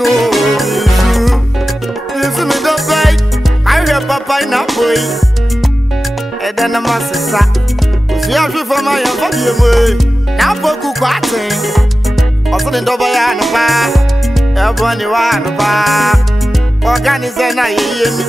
so isu isu mi dɔ pɛi ahwɛ papa yi na poe ɛdɛ ne ma sesa osu yɛ ahwe fam ayɛ fɔ bie mu na po kuku aten ɔso ne dɔbɔ yɛ ano paa ɛbɔ ne wa ano paa ɔga ne sɛ na yɛyɛ mi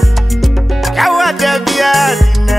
yɛwɔ da biara di na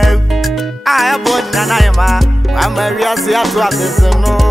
a ɛbɔ nyina na yɛ ma. Wama wiase ato abɛsɛm no.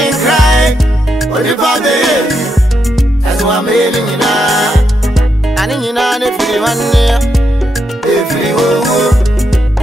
Mu dinkrai onipa bi ɛso amɛyɛ ne nyinaa na ne nyinaa ne firi wanne ɛfiri wowo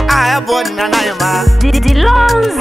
a ɛbɔ ne nanayɛma Dilonzi.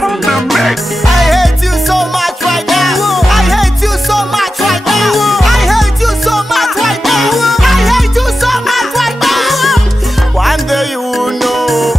I hate you so much right now. I hate you so much right now. I hate you so much right now. I hate you so much right now. One day you will know.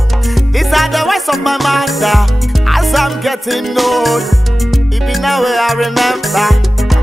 These are the words of my mother. As I'm getting old, will I remember.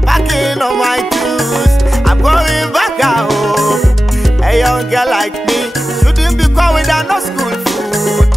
Packing on my shoes, I'm going back at home. A young girl like me shouldn't be caught without no school food.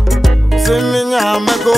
Usimi nyamego,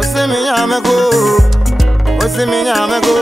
usimi oh, nyamego, usimi oh, nyamego.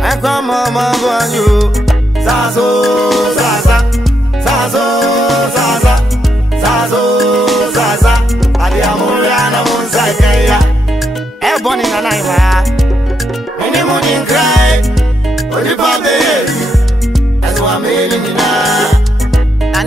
I come mama on you. Zazo, zaza, zazo, zaza, zazo, zaza. Adi amore ana monza kaya. Ebony na naima.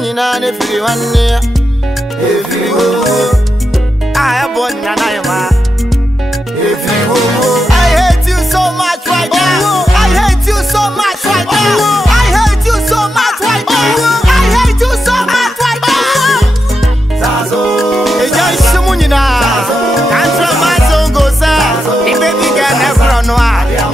nyina ne firi wanne ya efiri wo aya bonna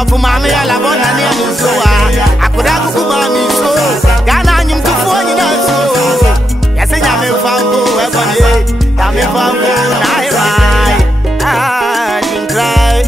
Sofu mami ya la bona ni anisuwa. Akuda kuku mami so. Ghana anyimtufoɔ nyinaa so yɛsɛ nyame mfanko ɛbɔne nyame mfanko naebae dinkrae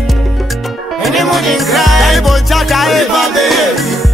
ɛne mu dinkrae ah, ɛbɔ nkyaka ɛba bɛyɛ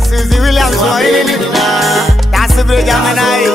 susi williams wɔ ɛne ne nyinaa dasebere gyamenae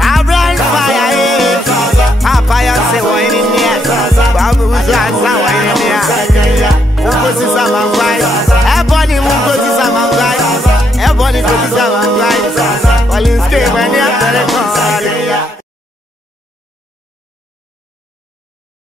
wabran fire papa yɛ se wɔ ɛne neɛ wabubusu